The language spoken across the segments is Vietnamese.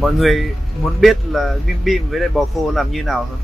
mọi người muốn biết là bim bim với lại bò khô làm như nào không?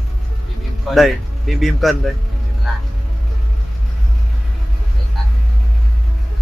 Bim bim cân. Đây bim bim cân đây. Bim lại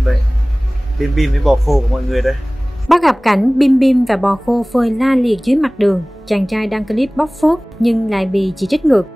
đây bim bim với bò khô của mọi người đây. Bắt gặp cảnh bim bim và bò khô phơi la liệt dưới mặt đường, chàng trai đăng clip bóc phốt nhưng lại bị chỉ trích ngược.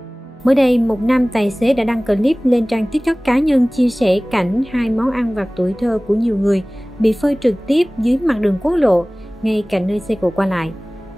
Mới đây, một nam tài xế đã đăng clip lên trang TikTok cá nhân chia sẻ cảnh hai món ăn vặt tuổi thơ của nhiều người bị phơi trực tiếp dưới mặt đường quốc lộ, ngay cạnh nơi xe cộ qua lại.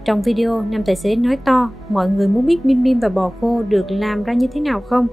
Trong video, nam tài xế nói to, mọi người muốn biết bim bim và bò khô được làm ra như thế nào không?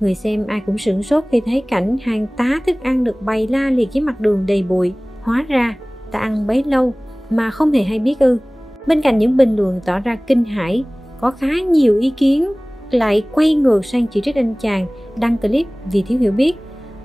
Người xem ai cũng sửng sốt khi thấy cảnh hàng tá thức ăn được bày la liệt dưới mặt đường đầy bụi. Hóa ra, ta ăn bấy lâu mà không hề hay biết ư. Bên cạnh những bình luận tỏ ra kinh hãi, có khá nhiều ý kiến lại quay ngược sang chỉ trích anh chàng đăng clip vì thiếu hiểu biết.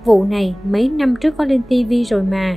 Vụ này mấy năm trước có lên TV rồi mà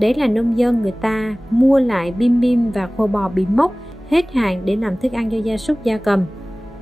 đấy là nông dân người ta mua lại bim bim và khô bò bị mốc hết hàng để làm thức ăn cho gia súc gia cầm.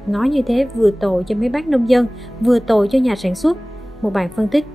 Nói như thế vừa tội cho mấy bác nông dân, vừa tội cho nhà sản xuất. Một bài phân tích.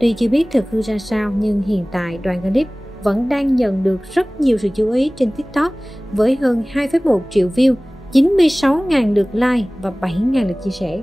Tuy chưa biết thực hư ra sao nhưng hiện tại đoàn clip vẫn đang nhận được rất nhiều sự chú ý trên TikTok với hơn 2,1 triệu view, 96.000 lượt like và 7.000 lượt chia sẻ.